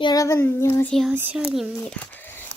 여러분 안녕하세요 시연입니다.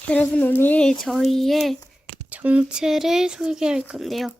여러분 오늘 저희의 정체를 소개할 건데요.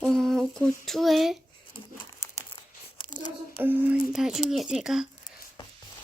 어, 고2에 어, 나중에 제가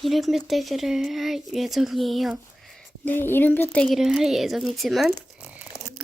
이름표 떼기를 할 예정이에요. 네, 이름표 떼기를 할 예정이지만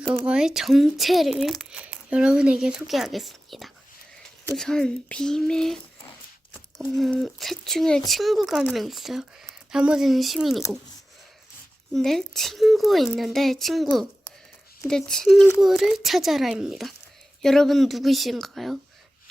그거의 정체를 여러분에게 소개하겠습니다. 우선 비밀 어, 셋 중에 친구가 한 명 있어요. 나머지는 시민이고. 근데 친구 있는데 친구. 근데 친구를 찾아라입니다. 여러분 누구이신가요?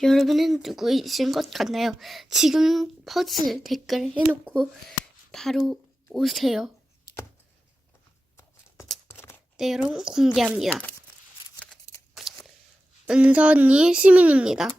여러분은 누구이신 것 같나요? 지금 퍼즐 댓글 해놓고 바로 오세요. 네, 여러분 공개합니다. 은선이 시민입니다.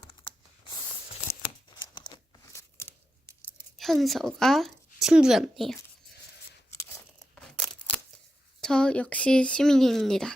현서가 친구였네요. 저 역시 시민입니다.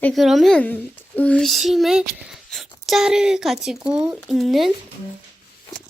네, 그러면 의심의 숫자를 가지고 있는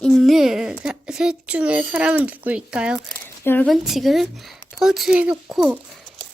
있는 사- 셋 중에 사람은 누구일까요? 여러분 지금 퍼즐 해놓고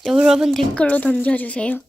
여러분 댓글로 던져주세요.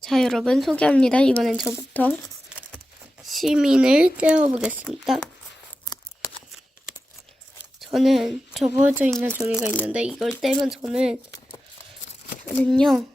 자, 여러분 소개합니다. 이번엔 저부터 시민을 떼어보겠습니다. 저는 접어져 있는 종이가 있는데 이걸 떼면 저는 저는요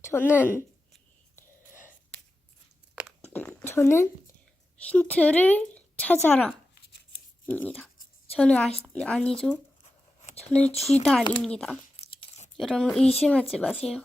저는 저는 힌트를 찾아라 입니다. 저는 아, 아니죠. 저는 둘다 아닙니다. 여러분 의심하지 마세요.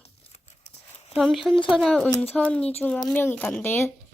그럼 현서나 은선이 중한 명이던데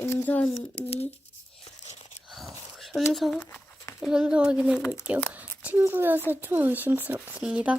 은선이 현서 현서 확인해 볼게요. 친구여서 좀 의심스럽습니다.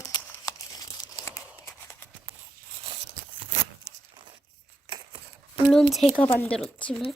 물론 제가 만들었지만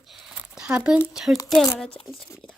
답은 절대 말하지 않습니다.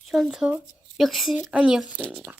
현서 역시 아니었습니다.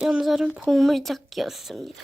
연설은 보물찾기였습니다.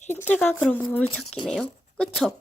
힌트가 그럼 보물찾기네요. 그쵸?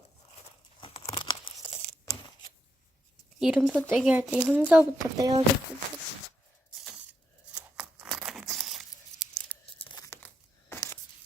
이름표 떼기 할때 현서부터 떼야겠습니다.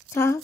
자,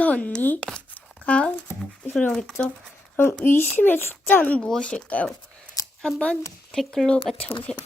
언니가 그러겠죠. 그럼 의심의 숫자는 무엇일까요? 한번 댓글로 맞춰보세요.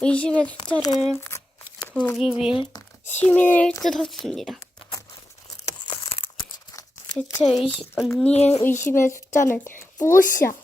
의심의 숫자를 보기 위해 시민을 뜯었습니다. 대체 의심, 언니의 의심의 숫자는 무엇이야?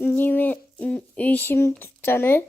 언니의 음, 의심 숫자는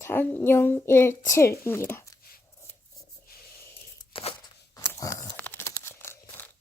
3017입니다.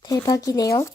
대박이네요.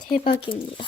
대박입니다.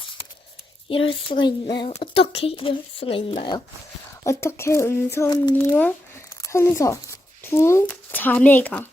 이럴 수가 있나요? 어떻게 이럴 수가 있나요? 어떻게 은선이와 현서. 두 자매가.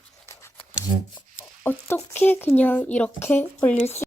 어떻게 그냥 이렇게 걸릴 수